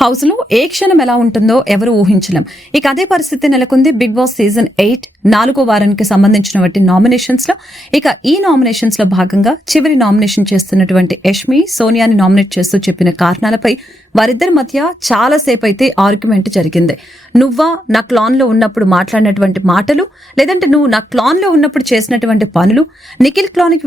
హౌస్లో ఏ క్షణం ఎలా ఉంటుందో ఎవరు ఊహించలేం. ఇక అదే పరిస్థితి నెలకొంది బిగ్ బాస్ సీజన్ ఎయిట్ నాలుగో వారానికి సంబంధించినటువంటి నామినేషన్స్లో. ఇక ఈ నామినేషన్స్లో భాగంగా చివరి నామినేషన్ చేస్తున్నటువంటి యష్మి సోనియాని నామినేట్ చేస్తూ చెప్పిన కారణాలపై వారిద్దరి మధ్య చాలా సేపు అయితే ఆర్గ్యుమెంట్ జరిగింది. నువ్వా నా క్లాన్లో ఉన్నప్పుడు మాట్లాడినటువంటి మాటలు లేదంటే నువ్వు నా క్లాన్లో ఉన్నప్పుడు చేసినటువంటి పనులు? నిఖిల్ క్లాన్కి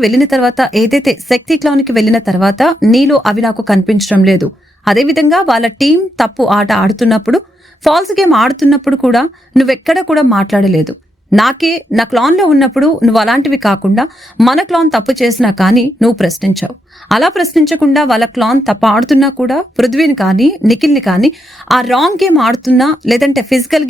వెళ్ళిన తర్వాత ఏదైతే శక్తి క్లాన్కి వెళ్ళిన తర్వాత నీలో అవి నాకు కనిపించడం లేదు. అదేవిధంగా వాళ్ళ టీం తప్పు ఆట ఆడుతున్నప్పుడు ఫాల్స్ గేమ్ ఆడుతున్నప్పుడు కూడా నువ్వెక్కడ కూడా మాట్లాడలేదు. నాకే నా క్లాన్లో ఉన్నప్పుడు నువ్వు అలాంటివి కాకుండా మన క్లాన్ తప్పు చేసినా కానీ నువ్వు ప్రశ్నించావు. అలా ప్రశ్నించకుండా వాళ్ళ క్లాన్ తప్పు ఆడుతున్నా కూడా పృథ్వీని కానీ నిఖిల్ని కానీ ఆ రాంగ్ గేమ్ ఆడుతున్నా లేదంటే ఫిజికల్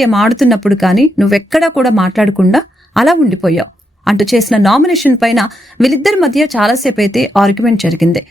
గేమ్ ఆడుతున్నప్పుడు కానీ నువ్వెక్కడా కూడా మాట్లాడకుండా అలా ఉండిపోయావు. అంటూ చేసిన నామినేషన్ పైన వీళ్ళిద్దరి మధ్య చాలాసేపు అయితే ఆర్గ్యుమెంట్ జరిగింది.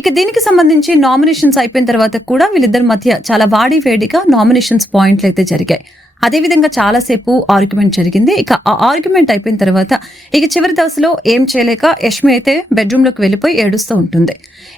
ఇక దీనికి సంబంధించి నామినేషన్స్ అయిపోయిన తర్వాత కూడా వీళ్ళిద్దరి మధ్య చాలా వాడి వేడిగా నామినేషన్స్ పాయింట్లు అయితే జరిగాయి. అదేవిధంగా చాలాసేపు ఆర్గ్యుమెంట్ జరిగింది. ఇక ఆ ఆర్గ్యుమెంట్ అయిపోయిన తర్వాత ఇక చివరి దశలో ఏం చేయలేక యష్మి అయితే బెడ్రూమ్లోకి వెళ్ళిపోయి ఏడుస్తూ ఉంటుంది.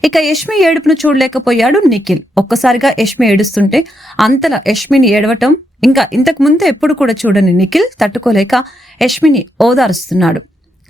ఇక యష్మి ఏడుపును చూడలేకపోయాడు నిఖిల్. ఒక్కసారిగా యష్మి ఏడుస్తుంటే అంతలా యష్మిని ఏడవటం ఇంకా ఇంతకు ముందు ఎప్పుడు కూడా చూడని నిఖిల్ తట్టుకోలేక యష్మిని ఓదారుస్తున్నాడు.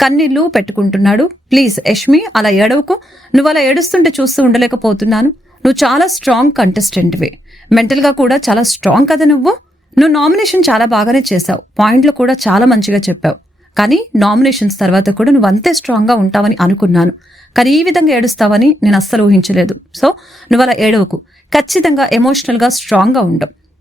కన్నీళ్ళు పెట్టుకుంటున్నాడు. ప్లీజ్ యష్మి అలా ఏడవకు. నువ్వు అలా ఏడుస్తుంటే చూస్తూ ఉండలేకపోతున్నాను. నువ్వు చాలా స్ట్రాంగ్ కంటెస్టెంట్వి. మెంటల్గా కూడా చాలా స్ట్రాంగ్ కదా నువ్వు. నువ్వు నామినేషన్ చాలా బాగానే చేశావు. పాయింట్లు కూడా చాలా మంచిగా చెప్పావు. కానీ నామినేషన్స్ తర్వాత కూడా నువ్వు అంతే స్ట్రాంగ్గా ఉంటావని అనుకున్నాను. కానీ ఈ విధంగా ఏడుస్తావని నేను అస్సలు ఊహించలేదు. సో నువ్వు అలా ఏడవకు. ఖచ్చితంగా ఎమోషనల్గా స్ట్రాంగ్గా ఉండవు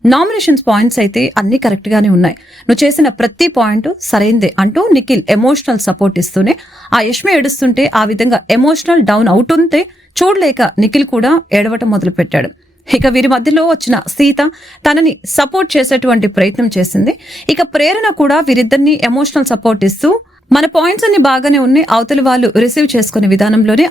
నామినేషన్స్ పాయింట్స్ అయితే అన్ని కరెక్ట్ గానే ఉన్నాయి. నువ్వు చేసిన ప్రతి పాయింట్ సరైందే అంటూ నిఖిల్ ఎమోషనల్ సపోర్ట్ ఇస్తూనే ఆ యష్మి ఏడుస్తుంటే ఆ విధంగా ఎమోషనల్ డౌన్ అవుతుంటే చూడలేక నిఖిల్ కూడా ఏడవటం మొదలు పెట్టాడు ఇక వీరి మధ్యలో వచ్చిన సీత తనని సపోర్ట్ చేసేటువంటి ప్రయత్నం చేసింది. ఇక ప్రేరణ కూడా వీరిద్దరిని ఎమోషనల్ సపోర్ట్ ఇస్తూ మన పాయింట్స్ అన్ని బాగానే ఉన్నాయి అవతలి వాళ్ళు రిసీవ్ చేసుకునే విధానంలోనే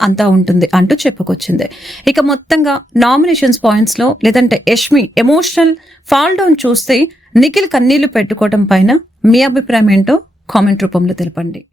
అంతా ఉంటుంది అంటూ చెప్పుకొచ్చింది. ఇక మొత్తంగా నామినేషన్స్ పాయింట్స్లో లేదంటే యష్మి ఎమోషనల్ ఫాల్ డౌన్ చూస్తే నిఖిల్ కన్నీళ్ళు పెట్టుకోవడం పైన మీ అభిప్రాయం ఏంటో కామెంట్ రూపంలో తెలపండి.